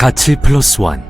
가치 플러스 원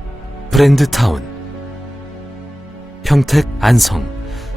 브랜드 타운 평택 안성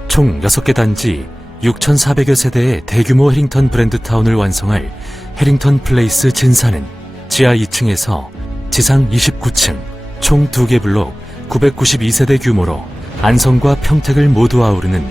총 6개 단지 6,400여 세대의 대규모 해링턴 브랜드 타운을 완성할 해링턴 플레이스 진사는 지하 2층에서 지상 29층 총 2개 블록 992세대 규모로 안성과 평택을 모두 아우르는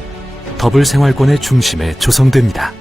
더블 생활권의 중심에 조성됩니다.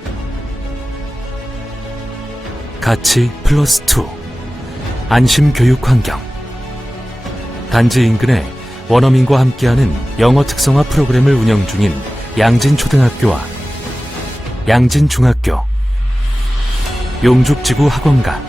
가치 플러스 2 안심 교육 환경 단지 인근에 원어민과 함께하는 영어 특성화 프로그램을 운영 중인 양진 초등학교와 양진 중학교 용죽지구 학원가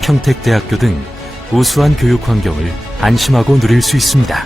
평택대학교 등 우수한 교육 환경을 안심하고 누릴 수 있습니다.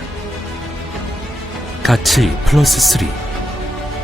가치 플러스 3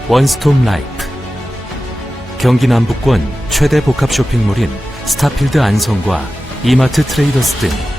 원스톱 라이프 경기 남부권 최대 복합 쇼핑몰인 스타필드 안성과 이마트 트레이더스 등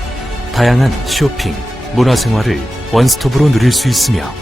다양한 쇼핑, 문화생활을 원스톱으로 누릴 수 있으며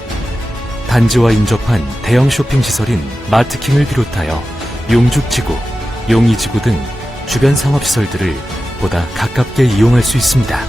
단지와 인접한 대형 쇼핑 시설인 마트킹을 비롯하여 용죽지구, 용이지구 등 주변 상업시설들을 보다 가깝게 이용할 수 있습니다.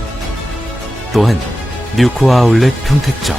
또한 뉴코아 아울렛 평택점,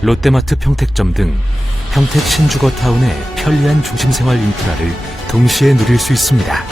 롯데마트 평택점 등 평택 신주거 타운의 편리한 중심생활 인프라를 동시에 누릴 수 있습니다.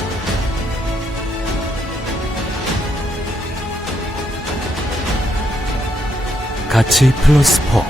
가치 플러스 4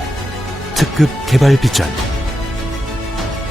특급 개발 비전.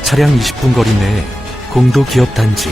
차량 20분 거리 내에 공도 기업 단지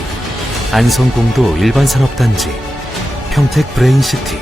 안성 공도 일반 산업 단지 평택 브레인시티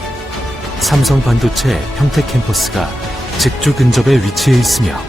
삼성 반도체 평택 캠퍼스가 직주 근접에 위치해 있으며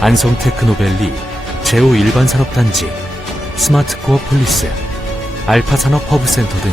안성 테크노밸리 제오 일반 산업 단지 스마트 코어 폴리스 알파 산업 허브 센터 등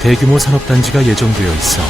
대규모 산업 단지가 예정되어 있어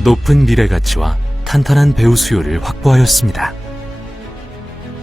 높은 미래 가치와 탄탄한 배우 수요를 확보하였습니다.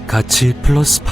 가치 플러스 5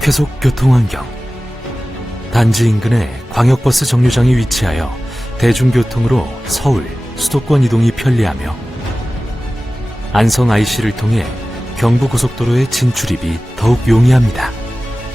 쾌속 교통 환경 단지 인근에 광역버스 정류장이 위치하여 대중교통으로 서울, 수도권 이동이 편리하며 안성 IC를 통해 경부고속도로의 진출입이 더욱 용이합니다.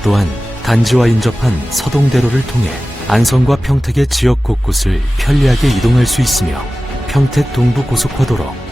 또한 단지와 인접한 서동대로를 통해 안성과 평택의 지역 곳곳을 편리하게 이동할 수 있으며 평택 동부고속화도로,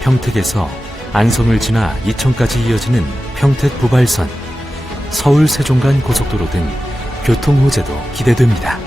평택에서 안성을 지나 이천까지 이어지는 평택 부발선, 서울 세종간 고속도로 등 교통 호재도 기대됩니다.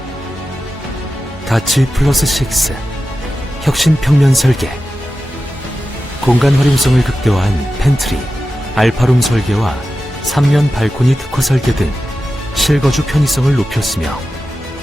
가치 플러스 6 혁신 평면 설계 공간 활용성을 극대화한 팬트리, 알파룸 설계와 3면 발코니 특화 설계 등 실거주 편의성을 높였으며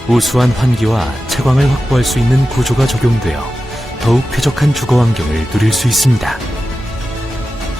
우수한 환기와 채광을 확보할 수 있는 구조가 적용되어 더욱 쾌적한 주거 환경을 누릴 수 있습니다.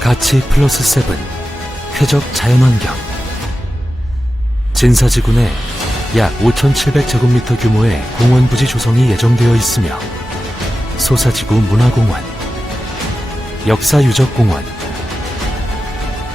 가치 플러스 7 쾌적 자연환경 진사지구 내 약 5,700제곱미터 규모의 공원 부지 조성이 예정되어 있으며 소사지구 문화공원, 역사유적공원,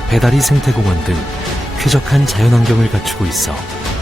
배다리 생태공원 등 쾌적한 자연환경을 갖추고 있어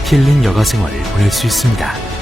힐링 여가 생활을 보낼 수 있습니다.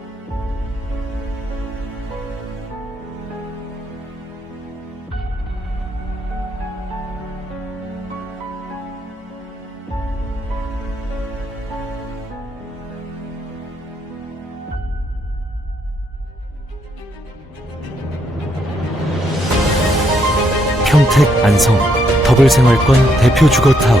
평택 안성 더블 생활권 대표 주거 타운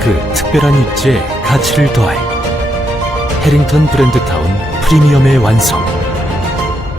그 특별한 입지에 가치를 더할 해링턴 브랜드 타운 프리미엄의 완성